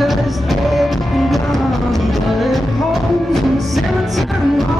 Cause they've been gone, but it holds in cemetery.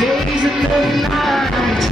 days and the night.